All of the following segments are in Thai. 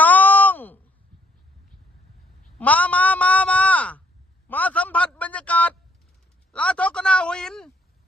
น้อง มามามามา มาสัมผัสบรรยากาศลาทกนาหัวหิน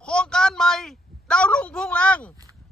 โครงการใหม่ ดาวรุ่งพุ่งแรง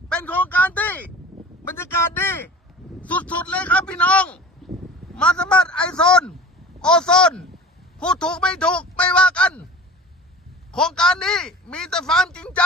เป็นโครงการที่บรรยากาศดี สุดๆเลยครับพี่น้อง มาสัมผัสไอโซน โอโซน พูดถูกไม่ถูกไม่ว่ากัน โครงการนี้มีแต่ความจริงใจ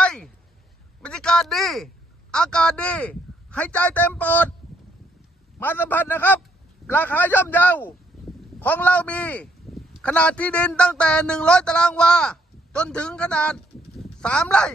บรรยากาศดี อากาศดีให้ใจเต็มปอด มาสัมผัสนะครับ ราคาย่อมเยาของเรามีขนาดที่ดินตั้งแต่ 100 ตารางวา จนถึงขนาด 3 ไร่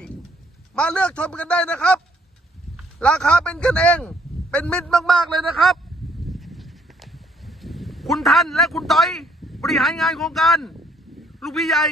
มาเลือกชมกันได้นะครับ ราคาเป็นกันเอง เป็นมิตรมาก ๆ เลยนะครับ คุณท่านและคุณต้อย บริหารงานโครงการ ลูกพี่ใหญ่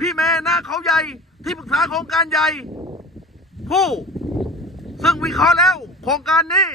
พี่แม่หน้าเขาใหญ่ ที่ปรึกษาโครงการใหญ่ ผู้ ซึ่งวิเคราะห์แล้วโครงการนี้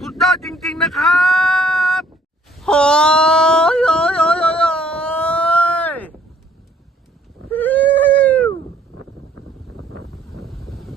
สุดยอดจริง ๆ นะครับโอ้ยโอ้ยโอ้ยโอ้ยโอ้ย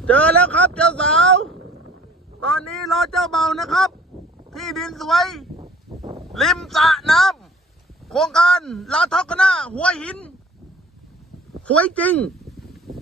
เจอแล้วครับเจ้าสาว ตอนนี้รอเจ้าเบานะครับ ที่ดินสวย ริมสระน้ำโครงการลาทอกนาหัวหิน สวยจริง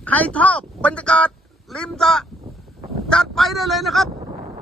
ใครชอบบรรยากาศริมสระจัดไปได้เลยนะครับ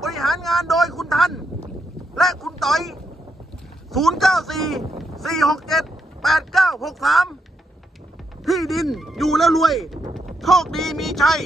บริหารงานโดยคุณทัน และคุณต่อย 094 467 8963 ที่ดินอยู่แล้วรวย โชคดีมีชัย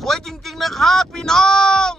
สวยจริง ๆ นะครับพี่น้อง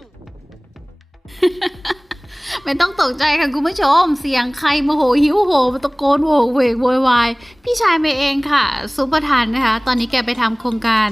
ไม่ต้องตกใจค่ะคุณผู้ชม เสียงใครโมโหหิวโหมาตะโกนโวกเวกโวยวาย พี่ชายเมย์เองค่ะ ซุปเปอร์ทันนะคะ ตอนนี้แกไปทำโครงการ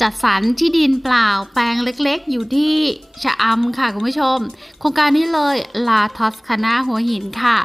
จัดสรรที่ดินเปล่าแปลงเล็กๆ อยู่ที่ชะอำค่ะคุณผู้ชม โครงการนี้เลยลาทอสคานาหัวหินค่ะ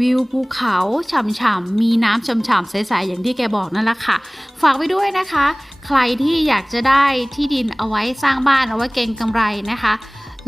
วิวภูเขาฉ่ำๆมีน้ำฉ่ำๆใสๆอย่างที่แกบอกนั่นแหละค่ะ ฝากไว้ด้วยนะคะ ใครที่อยากจะได้ที่ดินเอาไว้สร้างบ้านเอาไว้เก็งกำไรนะคะ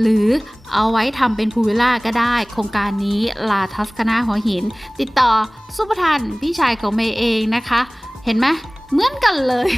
หรือเอาไว้ทำเป็นพูวิลล่าก็ได้ โครงการนี้ลาทัสคานาหัวหิน ติดต่อซุปเปอร์ทันพี่ชายของเมย์เองนะคะ เห็นไหมเหมือนกันเลย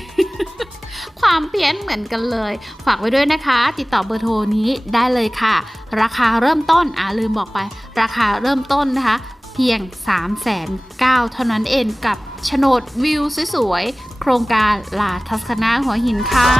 ความเพี้ยนเหมือนกันเลย ฝากไว้ด้วยนะคะ ติดต่อเบอร์โทรนี้ได้เลยค่ะ ราคาเริ่มต้นอ่าลืมบอกไป ราคาเริ่มต้นนะคะ เพียง 3 9 0 0 0เท่านั้นเองกับโฉนดวิวสวยๆ โครงการลาทัสคานาหัวหินค่ะ